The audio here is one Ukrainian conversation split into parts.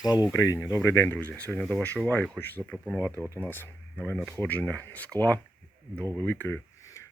Слава Україні! Добрий день, друзі! Сьогодні до вашої уваги хочу запропонувати от у нас нове надходження скла до великої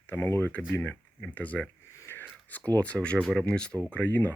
та малої кабіни МТЗ. Скло це вже виробництво Україна.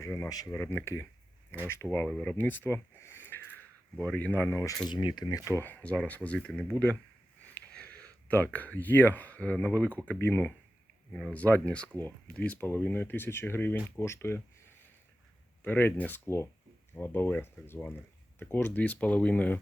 Вже наші виробники влаштували виробництво. Бо оригінально, ви ж розумієте, ніхто зараз возити не буде. Так, є е, на велику кабіну е, заднє скло 2,5 тисячі гривень коштує. Переднє скло лобове, так зване, також 2,5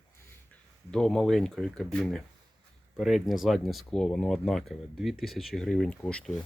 до маленької кабіни. Переднє заднє скло, воно однакове, 2000 гривень коштує.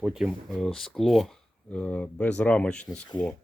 Потім е, скло, е, безрамочне скло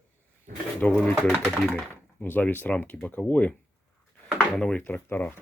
до великої кабіни, ну, замість рамки бокової на нових тракторах.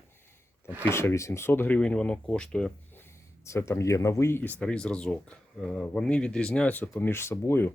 Там 1800 гривень воно коштує. Це там є новий і старий зразок. Е, Вони відрізняються поміж собою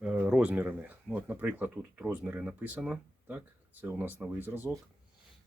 розмірами. Ну, от, наприклад, тут розміри написано. Так? Це у нас новий зразок.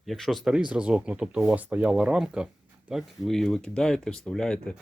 Якщо старий зразок, ну тобто у вас стояла рамка, так, і ви її викидаєте, вставляєте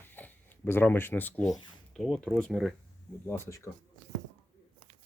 безрамочне скло, то от розміри, будь ласка,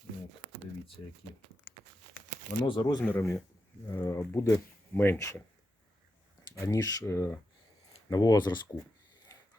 от, дивіться, які. Воно за розмірами е, буде менше, аніж е, нового зразку.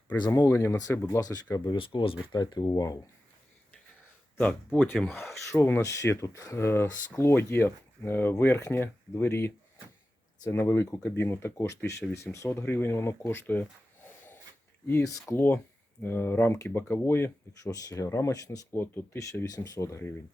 При замовленні на це, будь ласка, обов'язково звертайте увагу. Так, потім, що у нас ще тут? Е, Скло є е, верхнє двері. Це на велику кабіну також 1800 гривень воно коштує. І скло е, рамки бокової, якщо рамочне скло, то 1800 гривень.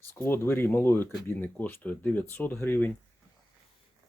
Скло двері малої кабіни коштує 900 гривень.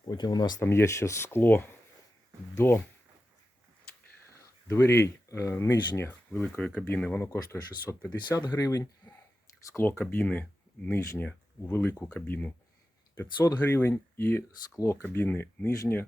Потім у нас там є ще скло до дверей е, нижнє великої кабіни, воно коштує 650 гривень. Скло кабіни нижнє у велику кабіну 500 гривень. І скло кабіни нижнє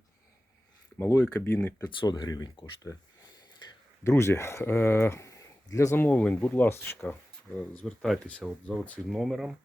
малої кабіни 500 гривень коштує. Друзі, е, для замовлень, будь ласка, е, звертайтеся за цим номером.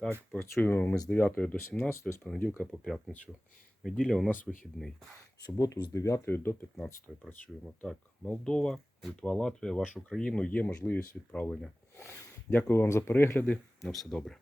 Так, працюємо ми з 9 до 17, з понеділка по п'ятницю. Неділя у нас вихідний. В суботу з 9 до 15 працюємо. Так, Молдова, Литва, Латвія, вашу країну є можливість відправлення. Дякую вам за перегляди. На все добре.